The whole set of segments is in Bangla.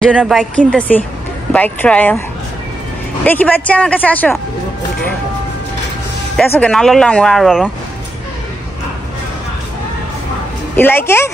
জন্য বাইক কিনতেছি বাইক ট্রায়াল দেখি বাচ্চা আমার কাছে আসো That's okay, not long আর বলো You like it?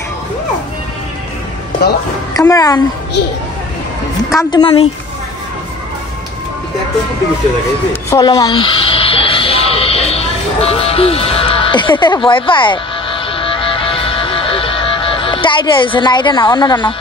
Come around. Come to mommy. Follow mommy. ভয় পায় টাইট হয়ে গেছে না এটা না অন্যটা না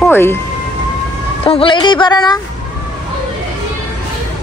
কই? তোমার বলে এটাই পারে না?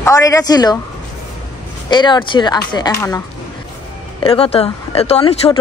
আর এটা ছিল। এটা ওর ছিল আছে এখনও। এটা কত? এটা তো অনেক ছোট।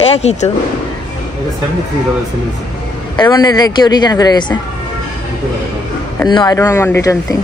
একই তো। এটা 73 ডলার সেল হয়েছে। এর মানে কেউ রিটার্ন করে গেছে? No. I don't want return thing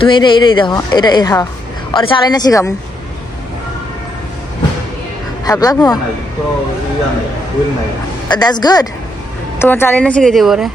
তুমি এটা এটাই দেখো। এটা এ হা। ওর চালাই না শিখাম। হ্যাঁ ইয়া উইল নাই দ্যাটস গুড তোমার চালাই না শিখাই দিব রে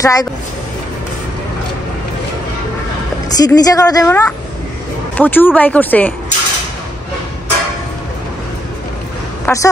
ট্রাই সিট নিচে করা যাবে না প্রচুর বাই করছে পারছ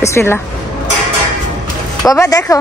বিসমিল্লাহ বাবা দেখো।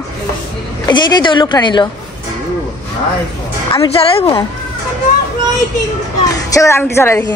এই যে এইটাই তো ওই লোকটা নিল। আমি চালাই দেবো। সে আমি চালাই দেখি।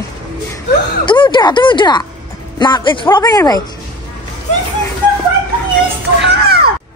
তুমি উঠো না তুমি উঠো না মা প্রবলেমের bike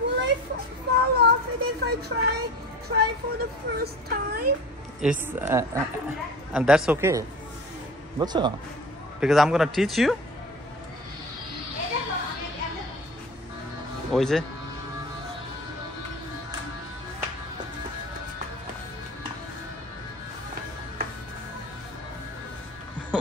Will I f- fall off it if I try try for the first time? It's uh, uh, and that's okay. বুঝছো because I'm gonna teach you ওই যে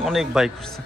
অনেক বাইক করছে।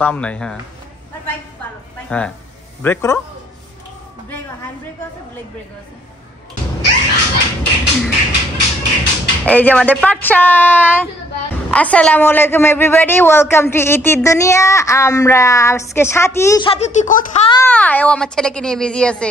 পাম নাই হ্যাঁ। হ্যাঁ। ব্রেক করো। এই যে আমাদের পাঠশা। আসসালামু আলাইকুম এভরিবডি ওয়েলকাম টু ইটি দুনিয়া আমরা আজকে সাথী। সাথী তুই কোথায়? ও আমার ছেলেকে নিয়ে বিজি আছে।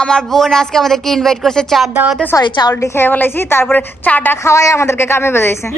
আমার বোন আজকে আমাদেরকে ইনভাইট করছে চার দাওয়াতে সরি চাউলটি খেয়ে ফেলাইছি তারপরে চাটা খাওয়াই আমাদেরকে কামে বেঁধেছে।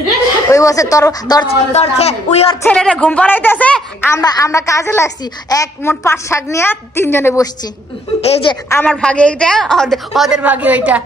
ওই বসে তোর তোর তোর ওই ওর ছেলেরে ঘুম পাড়াইতেছে, আমরা আমরা কাজে লাগছি। এক মোট পাঁচ শাক নিয়ে তিনজনে বসছি। এই যে আমার ভাগে এইটা, ওদের ভাগে ওইটা।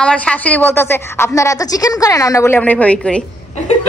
আমার শাশুড়ি বলতেছে, আপনারা এত চিকেন করেন, আমরা বলি আমরা এভাবেই করি।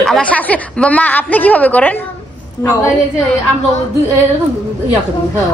আমার শাশুড়ি, মা, আপনি কীভাবে করেন?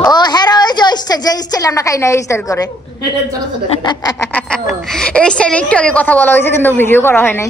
ও হ্যাঁ ওই যে ওই স্টাইল যে স্টাইল আমরা খাই না এই স্টাইল করে। এই স্টাইল একটু আগে কথা বলা হয়েছে কিন্তু ভিডিও করা হয় নাই।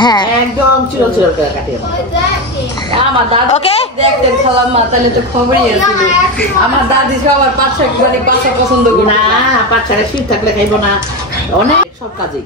হ্যাঁ। একদম চিরল চিরল করে কাটিয়ে আমার দাদি ওকে? দেখতেন খালাম মা তাহলে তো খবরই আমার দাদি সবার পাঁচশো মানে পাঁচশো পছন্দ করে। না বাচ্চারা শীত থাকলে খাইবো না। অনেক সব কাজে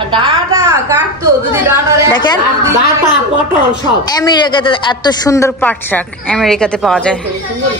আর ডাটা কাটতো যদি ডাটা দেখেন? ডাটা পটল সব। আমেরিকাতে এত সুন্দর পাট শাক আমেরিকাতে পাওয়া যায়।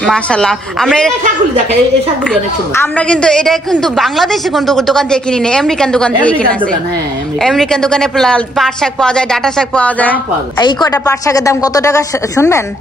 মাশাল্লাহ আমরা এই শাকগুলি দেখে এই- এই শাকগুলি অনেক সুন্দর। আমরা কিন্তু এটা কিন্তু বাংলাদেশে কোন দোকান থেকে কিনি না আমেরিকান দোকান থেকে দোকান, হ্যাঁ, আমেরিকান। দোকানে পাট শাক পাওয়া যায় ডাটা শাক পাওয়া যায়। সব পাওয়া যায়। এই কয়টা পাট শাকের দাম কত টাকা শুনবেন?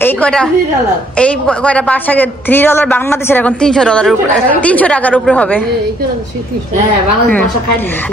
এই কয়টা এই কয়টা শাকের থ্রি ডলার বাংলাদেশের এখন তিনশো ডলারের উপরে তিনশো টাকার উপরে। হবে। শীত হ্যাঁ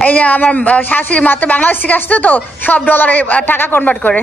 এই যে আমার শাশুড়ি মাত্র বাংলাদেশ থেকে আসতো তো সব ডলারে টাকা কনভার্ট করে।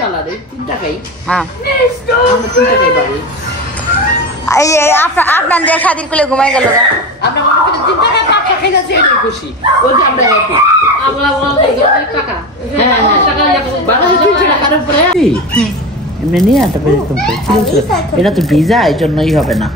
ডলার হ্যাঁ। এই আপনার যে শাদির কুলে ঘুমাই গেল। আমরা খুশি। আমরা হ্যাঁ হ্যাঁ উপরে। এমনি নিয়ে আনতে পারি এরকম করে চিরল চিরল এটা তো ভিজা এই জন্যই হবে না।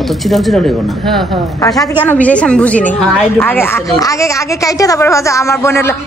অত চিরল চিরল হইব না। হ্যাঁ হ্যাঁ। আর সাথে কেন ভিজাইছে আমি বুঝিনি। হ্যাঁ, আগে আগে আগে কাইটে তারপরে আমার বোনের অনেক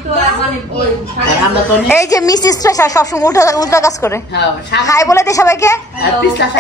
এই যে মিস স্পেশাল সবসময় উল্টা উল্টা কাজ করে। হ্যাঁ, হাই বলে দে সবাইকে।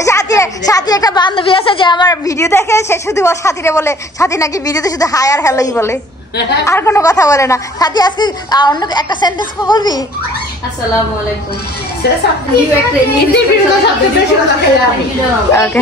সাথী সাথী একটা বান্ধবী আছে যে আমার ভিডিও দেখে সে শুধু ওর সাথীরে বলে সাথী নাকি ভিডিওতে শুধু হাই আর হ্যালোই বলে। আর কোনো কথা বলে না। সাথী আজকে অন্য একটা সেন্টেন্স বলবি? আসসালামু আলাইকুম। হিন্দির বিরুদ্ধে সবচেয়ে বেশি কথা খাই আমি। ওকে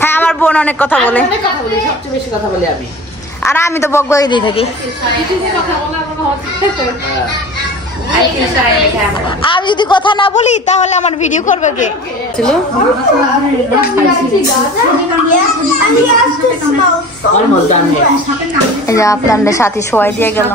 হ্যাঁ আমার বোন অনেক কথা বলে। অনেক কথা বলি সবচেয়ে বেশি কথা বলি আমি। আর আমি তো বক দিয়ে থাকি। আমি যদি কথা না বলি তাহলে আমার ভিডিও করবে কে? আপনাদের সাথী শোয়াই দিয়ে গেল।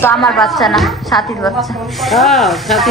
তো আমার বাচ্চা না সাথীর বাচ্চা। হ্যাঁ সাথী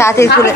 সাথীর কুলে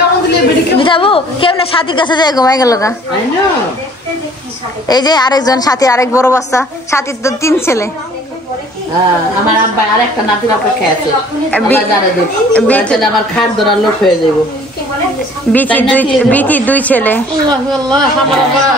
কেমনে সাথীর কাছে যায় ঘুমাই গেল গা। এই যে আরেকজন সাথীর আরেক বড় বাচ্চা সাথীর তো তিন ছেলে। আমার আব্বা নাতির আছে। আমার খাট ধরার লোক হয়ে যাব বিচির দুই ছেলে। আল্লাহ আল্লাহ আমার আমার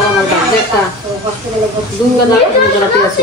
আমার বাড়ি একটা। দুঙ্গা না দুঙ্গা আছে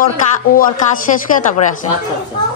ওর লোক কা- ও ওর কাজ শেষ করে তারপরে আসে। আচ্ছা আচ্ছা।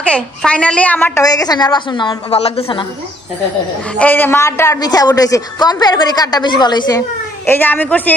ওকে ফাইনালি আমারটা হয়ে গেছে আমি আর বাসুন না আমার ভালো লাগতেছে না। এই যে মারটা আর বিছা উঠেছে কম্পেয়ার করি কারটা বেশি ভালো হয়েছে। এই যে আমি করছি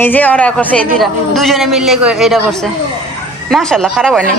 এই যে ওরা করছে এই দুজনে মিললে এটা করছে। মাশাল্লাহ খারাপ হয়নি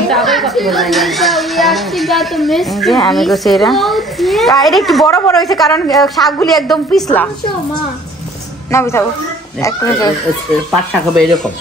আমি করছি এটা। এটা একটু বড় বড় হয়েছে কারণ শাকগুলি একদম পিছলা. না একটু পাট শাক হবে এরকম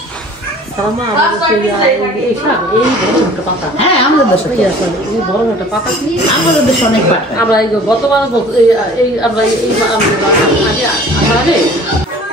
মা আমার ইয়া, হ্যাঁ হয়। গতবার বল- এই এই আমরা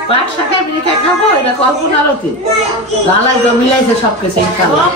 পাট শাকের পিঠা খাব? এটা কল্পনার অতীত লালাই তো মিলাইছে সব কিছু ইনশাআল্লাহ।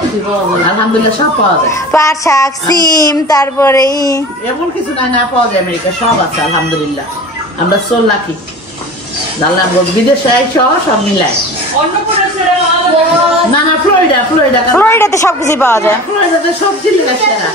আলহামদুলিল্লাহ সব পাওয়া যায়। পাট শাক সিম তারপরে এমন কিছু নাই না পাওয়া যায় আমেরিকা সব আছে আলহামদুলিল্লাহ। আমরা সোল লাকি। আল্লাহ বিদেশে আইসো সব মিলাই না না ফ্লোরিডা ফ্লোরিডা। ফ্লোরিডাতে সবকিছু পাওয়া যায়। ফ্লোরিডাতে সব জিনিস সেরা।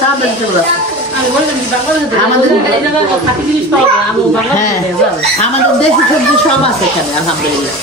সব ভেজিটেবল আছে আমাদের হ্যাঁ দেশি সবজি সব আছে এখানে আলহামদুলিল্লাহ।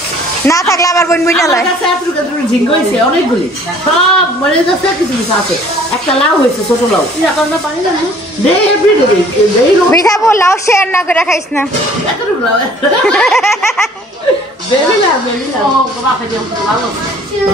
না থাকলে আমার বোন বুঝা আমার লয়। কাছে এতটুকু এতটুকু ঝিঙ্গ হয়েছে অনেকগুলি। সব মরে যাচ্ছে কিছু কিছু আছে। একটা লাউ হয়েছে ছোট পানি শেয়ার না করে খাইস না। এতটুকু লাউ। লাউ লাউ।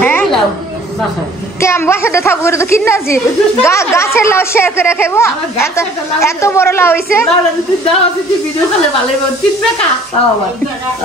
হ্যাঁ? লাউ। বাসায় কে আমি বাসাতে থাকব তো কিনে আছি গা- গাছের লাউ শেয়ার করে খাইবো। এত এত বড় লাউ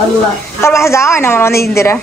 আল্লাহ। তোর বাসা যাওয়া হয় না আমার অনেক দিন ধরে?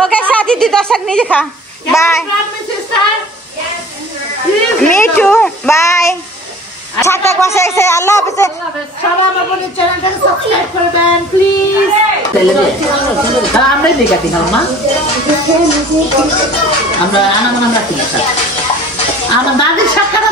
ওকে সাথী তুই দর্শক নিজে খা। বাই মি টু বাই ছাতা বাসা এসে আল্লাহ হাফেজ। সবাই আমার বোনের চ্যানেলটাকে সাবস্ক্রাইব করবেন প্লিজ আমরাই দেখাতি মা আমরা আনামান আমরা কিনা আমার দাদির সাক্ষাৎ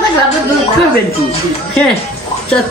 দুধ কি হ্যাঁ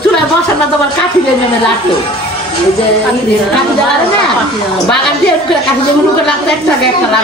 চুলায় না তোমার কাঠি লেগে নেমে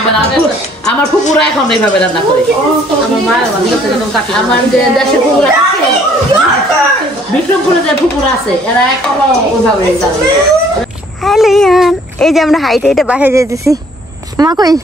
আমার- আমার এখন এইভাবে রান্না করে। আমার দেশে পুকুর বিক্রমপুরে যে পুকুর আছে, এরা ওইভাবে হ্যালো ইয়ান, এই যে আমরা হাইটে এটা বাসায় যেতেছি। মা কই?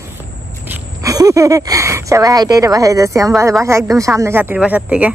সবাই হাইটে এটা বাসায় যাচ্ছি, আমার বাসা- বাসা একদম সামনে সাথীর বাসার থেকে।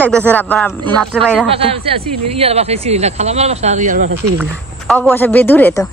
লাগতেছে রাত্রে বাইরে হাঁটতে। ইয়ার বাসায় চিনি না খালামার বাসা আর ইয়ার বাসা চিনি না। অগ বাসা বেদূরে তো।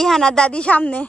ইহানা দাদি সামনে।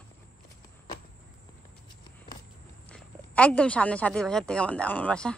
একদম সামনে বাসার থেকে আমাদের আমার বাসা।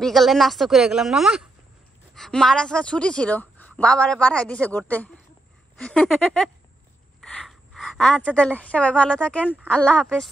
বিকালে নাস্তা করে গেলাম না মা? মার আজকাল ছুটি ছিল বাবারে পাঠাই দিছে ঘুরতে। আচ্ছা তাহলে সবাই ভালো থাকেন আল্লাহ হাফেজ।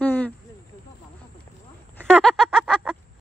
嗯。哈哈哈哈。